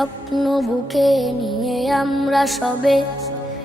স্বপ্ন বুকে নিয়ে আমরা সবে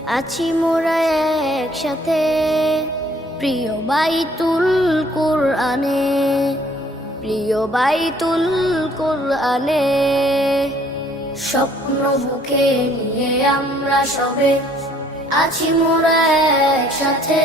আছি মোরা একসাথে। প্রিয় বাইতুল কোরআনে, প্রিয় বাইতুল কোরআনে। স্বপ্ন বুকে নিয়ে আমরা সবে আছি মোরা একসাথে।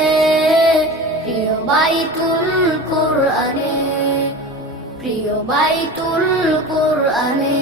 প্রিয় বাইতুল কোরআনে, প্রিয় বাইতুল কোরআনে।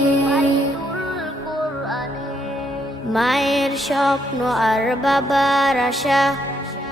মায়ের স্বপ্ন আর বাবার আশা,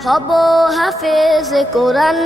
হব হাফেজ কোরআন।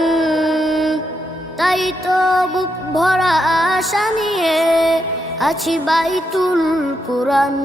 তাই তো বুক ভরা আশা নিয়ে আছি বাইতুল কোরআন।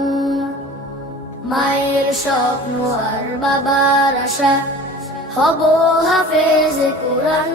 মায়ের স্বপ্ন আর বাবার আশা, হব হাফেজ কোরআন।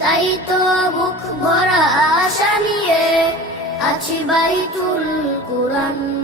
তাই তো বুক ভরা আশা নিয়ে আছি বাইতুল কোরআন।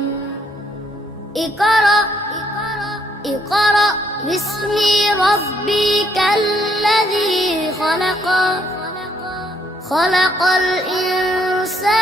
اقرأ اقرأ باسم ربك الذي خلق. خلق الإنسان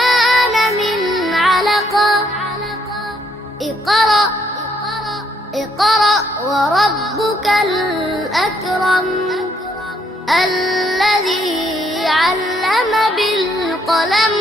من علق. اقرأ اقرأ وربك الأكرم الذي علم بالقلم.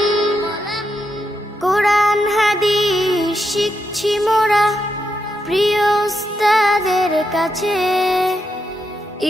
قرآن هدي কাছে।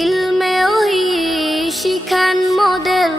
ইলমে ওহি শিখান মোদের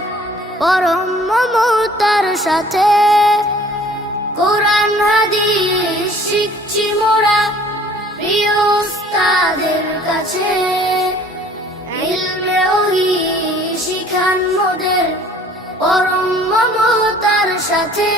পরম মমতার সাথে। কোরআন, হাদিস শিখছি মোরা প্রিয় উস্তাদের কাছে। ইলমে ওহি শিখান মোদের পরম মমতার সাথে।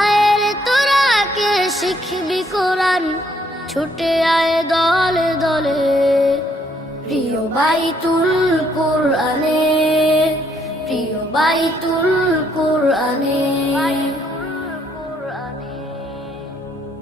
আয়ের তোরা কে শিখবি কোরআন ছুটে আয় দলে দলে প্রিয় বাইতুল কোরআনে প্রিয় বাইতুল কোরআনে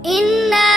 إنا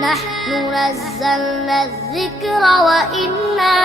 نحن نزلنا الذكر وإنا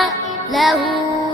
له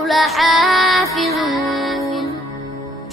لحافظون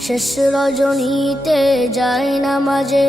শেষ রজনীতে যাই নামাজে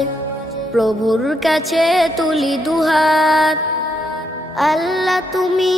প্রভুর কাছে তুলি দুহাত আল্লাহ তুমি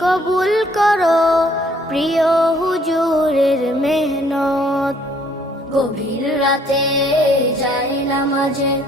কবুল করো প্রিয় হুজুরের মেহনত। গভীর রাতে যাই নামাজে,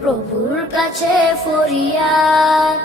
প্রভুর কাছে ফরিয়াদ।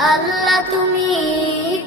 আল্লাহ তুমি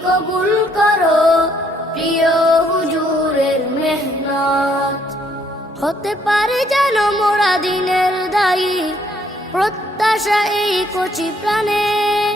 কবুল করো প্রিয় হুজুরের মেহনত। হতে পারে যেন মোরা দিনের দায়ী, প্রত্যাশা এই কচি প্রাণে।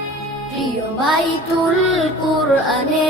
প্রিয় বাইতুল কুরআনে,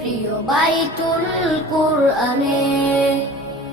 প্রিয় বাইতুল কুরআনে,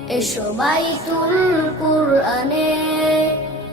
এসো বাইতুল কুরআনে,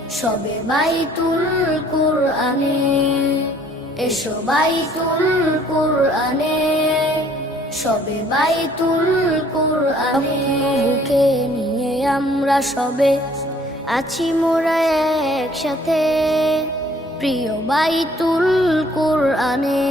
সবে বাইতুল কুরআনে, এসো বাইতুল কুরআনে, সবে বাইতুল কোরআনে। বুকে নিয়ে আমরা সবে আছি মোরা একসাথে। প্রিয় বাইতুল কোরআনে,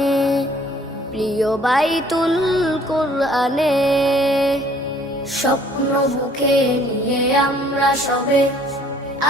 প্রিয় বাইতুল কোরআনে। স্বপ্ন বুকে নিয়ে আমরা সবে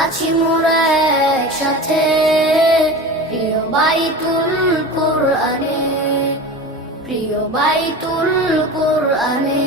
আছি মোরা একসাথে, প্রিয় বাইতুল কোরআনে, প্রিয় বাইতুল কোরআনে।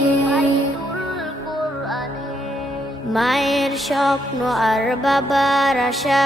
মায়ের স্বপ্ন আর বাবার আশা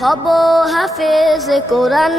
হব হাফেজ কোরআন।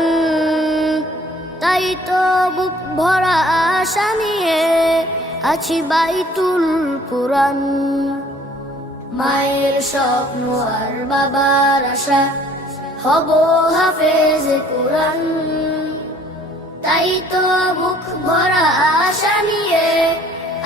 তাই তো বুক ভরা আশা নিয়ে আছি বাইতুল কোরআন। মায়ের স্বপ্ন আর বাবার আশা, হব হাফেজ কোরআন। তাই তো বুক ভরা আশা নিয়ে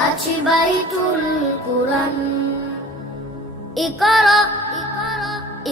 আছি বাইতুল কোরআন। ইকরা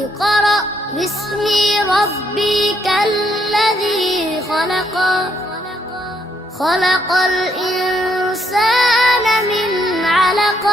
ইকরা باسم ربك الذي خلق خلق الإنسان من علق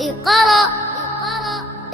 اقرأ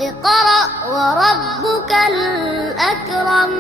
اقرأ وربك الأكرم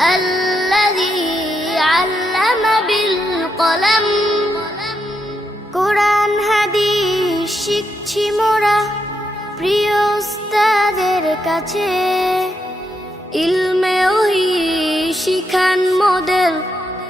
الذي علم بالقلم কোরআন হাদিস শিখছি মোরা প্রিয় উস্তাদের কাছে। ইলমে ওহি শিখান মোদের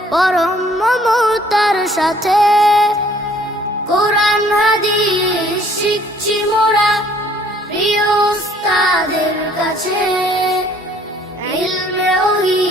পরম মমতার সাথে। কোরআন, হাদিস শিখছি মোরা প্রিয় উস্তাদের কাছে। ইলমে ওহি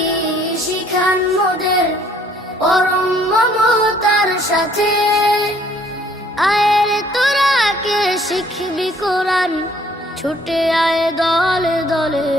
শিখান মোদের পরম মমতার সাথে। শিখবি কোরআন ছুটে আয় দলে দলে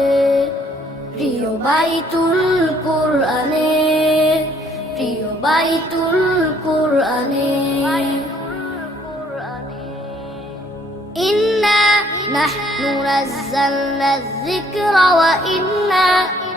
প্রিয় বাইতুল কোরআনে প্রিয় বাইতুল কোরআনে إنا نحن نزلنا الذكر وإنا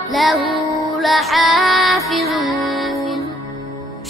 له لحافظون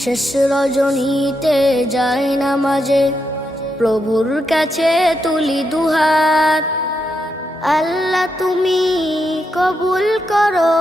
শেষ রজনীতে যাই নামাজে প্রভুর কাছে তুলি দুহাত। আল্লাহ, তুমি কবুল করো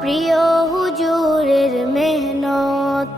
প্রিয় হুজুরের মেহনত।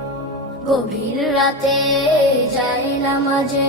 গভীর রাতে যাই নামাজে,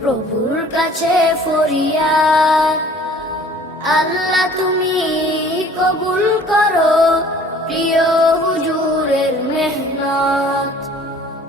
প্রভুর কাছে ফরিয়াদ। আল্লাহ, তুমি কবুল করো প্রিয় হুজুরের মেহনত।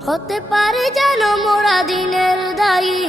হতে পারে যেন মোরা দিনের দায়ী।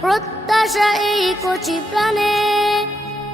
প্রত্যাশা এই কচি প্রাণে।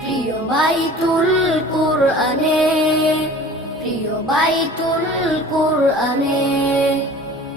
প্রিয় বাইতুল কুরআনে, প্রিয় বাইতুল কুরআনে,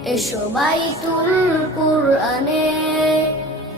এসো বাইতুল কুরআনে,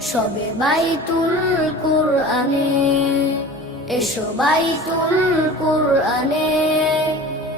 সবে বাইতুল কুরআনে, এসো বাইতুল কুরআনে,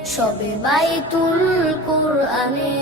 সবে বাইতুল কুরআনে।